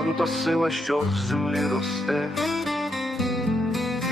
Іван то сила, що в землі росте.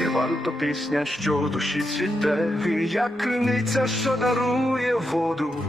Іван то пісня, що в душі цвіте. Він як криниця, що дарує воду.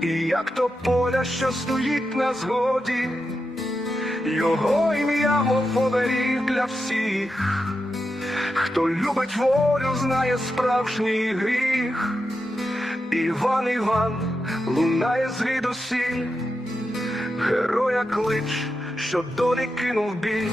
І як то поля, що стоїть на згоді. Його ім'я, мов для всіх. Хто любить волю, знає справжній гріх. Іван Іван лунає звідусіль, героя клич, що долі кинув біль.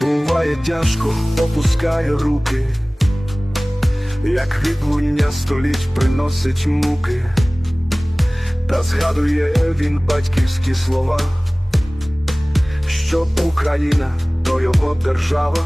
Буває тяжко, опускає руки, як відлуння століть приносить муки, та згадує він батьківські слова, що Україна то його держава.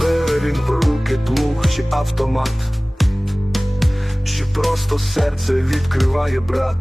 Бере він в руки плуг чи автомат, чи просто серце відкриває брат,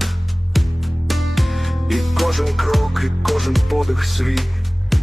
і кожен крок, і кожен подих свій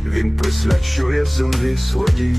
він присвячує землі своїй.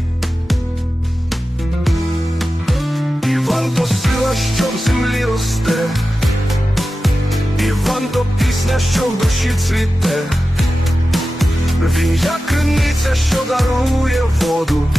Іван то сила, що в землі росте, Іван то пісня, що в душі цвіте. Він як криниця, що дарує воду,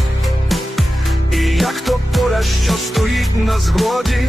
і як то поля, що стоїть на згоді,